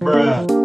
Bruh.